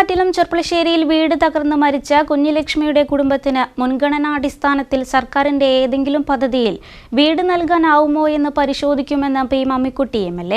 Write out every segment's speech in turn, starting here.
കൊടുങ്കാറ്റിലും ചെർപ്പുളശ്ശേരിയിൽ വീട് തകർന്ന് മരിച്ച കുഞ്ഞിലക്ഷ്മിയുടെ കുടുംബത്തിന് മുൻഗണനാടിസ്ഥാനത്തിൽ സർക്കാരിന്റെ ഏതെങ്കിലും പദ്ധതിയിൽ വീട് നൽകാനാവുമോ എന്ന് പരിശോധിക്കുമെന്ന് പി മമ്മിക്കുട്ടി എം എൽ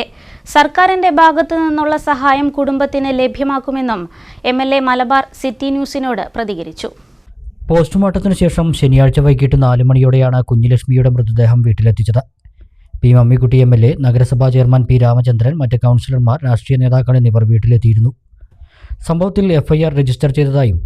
സർക്കാരിന്റെ ഭാഗത്തു നിന്നുള്ള സഹായം കുടുംബത്തിന് ലഭ്യമാക്കുമെന്നും M L A Malabar city ന്യൂസിനോട് പ്രതികരിച്ചു. പോസ്റ്റ്മോർട്ടത്തിനു ശേഷം ശനിയാഴ്ച വൈകിട്ട് നാല് മണിയോടെയാണ് കുഞ്ഞിലക്ഷ്മിയുടെ മൃതദേഹം വീട്ടിലെത്തിച്ചത്. P Mammikutty M L A നഗരസഭാ ചെയർമാൻ പി രാമചന്ദ്രൻ മറ്റ് കൗൺസിലർമാർ രാഷ്ട്രീയ നേതാക്കൾ എന്നിവർ വീട്ടിലെത്തിയിരുന്നു. സംഭവത്തിൽ എഫ്ഐആർ രജിസ്റ്റർ ചെയ്തതായും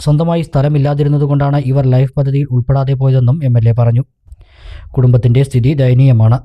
സ്വന്തമായി സ്ഥലമില്ലാതിരുന്നതുകൊണ്ടാണ് ഇവർ ലൈഫ് പദ്ധതിയിൽ ഉൾപ്പെടാതെ പോയതെന്നും എം എൽ എ പറഞ്ഞു. കുടുംബത്തിന്റെ സ്ഥിതി ദയനീയമാണ്.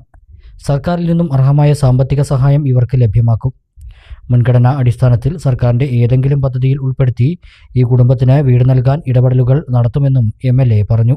സർക്കാരിൽ നിന്നും അർഹമായ സാമ്പത്തിക സഹായം ഇവർക്ക് ലഭ്യമാക്കും. മുൻഗണനാ അടിസ്ഥാനത്തിൽ സർക്കാരിന്റെ ഏതെങ്കിലും പദ്ധതിയിൽ ഉൾപ്പെടുത്തി ഈ കുടുംബത്തിന് വീട് നൽകാൻ ഇടപെടലുകൾ നടത്തുമെന്നും എം എൽ എ പറഞ്ഞു.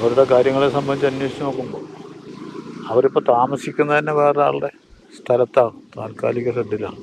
അവരുടെ കാര്യങ്ങളെ സംബന്ധിച്ച് അന്വേഷിച്ച് നോക്കുമ്പോൾ അവരിപ്പോൾ താമസിക്കുന്നത് തന്നെ സ്ഥലത്താണ് താൽക്കാലിക ഷെഡിലാണ്.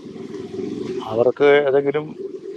അവർക്ക് ഏതെങ്കിലും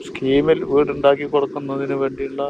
സ്കീമിൽ വീടുണ്ടാക്കി കൊടുക്കുന്നതിന് വേണ്ടിയുള്ള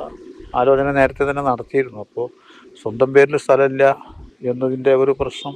ആലോചന നേരത്തെ തന്നെ നടത്തിയിരുന്നു. അപ്പോൾ സ്വന്തം പേരിൽ സ്ഥലമില്ല എന്നതിന്റെ ഒരു പ്രശ്നം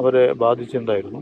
അവരെ ബാധിച്ചിട്ടുണ്ടായിരുന്നു.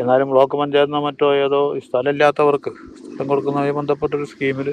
എന്നാലും ബ്ലോക്ക് പഞ്ചായത്തിനോ മറ്റോ ഏതോ സ്ഥലമില്ലാത്തവർക്ക് സ്ഥലം കൊടുക്കുന്നതുമായി ബന്ധപ്പെട്ടൊരു സ്കീമിൽ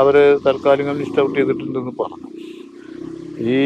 അവർ തൽക്കാലികം ലിസ്റ്റ് ഔട്ട് ചെയ്തിട്ടുണ്ടെന്ന് പറഞ്ഞു. ഈ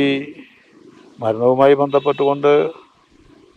മരണവുമായി ബന്ധപ്പെട്ടുകൊണ്ട്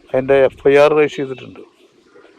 അതിന്റെ എഫ് ഐ ആർ രജിസ്റ്റർ ചെയ്തിട്ടുണ്ട്.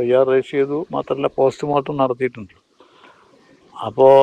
ഐ ആർ രജിസ്റ്റർ ചെയ്തു മാത്രമല്ല പോസ്റ്റ്മോർട്ടം നടത്തിയിട്ടുണ്ട്. അപ്പോൾ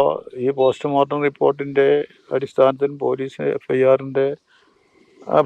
ഈ പോസ്റ്റ്മോർട്ടം റിപ്പോർട്ടിന്റെ അടിസ്ഥാനത്തിൽ പോലീസ് എഫ് ഐ ആറിന്റെ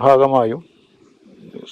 ഭാഗമായും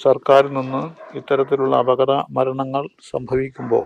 സർക്കാരിൽ നിന്ന് ഇത്തരത്തിലുള്ള അപകട മരണങ്ങൾ സംഭവിക്കുമ്പോൾ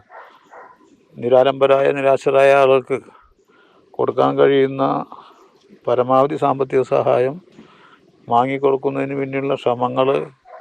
നിരാലംബരായ നിരാശരായ ആളുകൾക്ക് കൊടുക്കാൻ കഴിയുന്ന പരമാവധി സാമ്പത്തിക സഹായം വാങ്ങിക്കൊടുക്കുന്നതിന് വേണ്ടിയുള്ള ശ്രമങ്ങൾ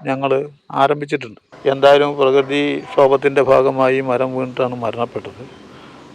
ഞങ്ങൾ ആരംഭിച്ചിട്ടുണ്ട്. എന്തായാലും പ്രകൃതി ക്ഷോഭത്തിന്റെ ഭാഗമായി മരം വീണിട്ടാണ് മരണപ്പെട്ടത്.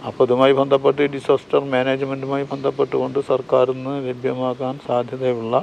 അപ്പോൾ ഇതുമായി ബന്ധപ്പെട്ട് ഡിസാസ്റ്റർ മാനേജ്മെന്റുമായി ബന്ധപ്പെട്ടുകൊണ്ട് സർക്കാരിൽ നിന്ന് ലഭ്യമാക്കാൻ സാധ്യതയുള്ള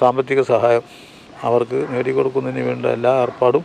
സാമ്പത്തിക സഹായം അവർക്ക് നേടിക്കൊടുക്കുന്നതിന് വേണ്ട എല്ലാ ഏർപ്പാടും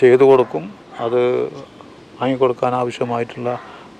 ചെയ്തു കൊടുക്കും. അത് വാങ്ങിക്കൊടുക്കാൻ ആവശ്യമായിട്ടുള്ള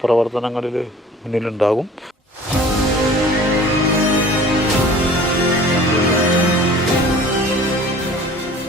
പ്രവർത്തനങ്ങളിൽ മുന്നിലുണ്ടാകും.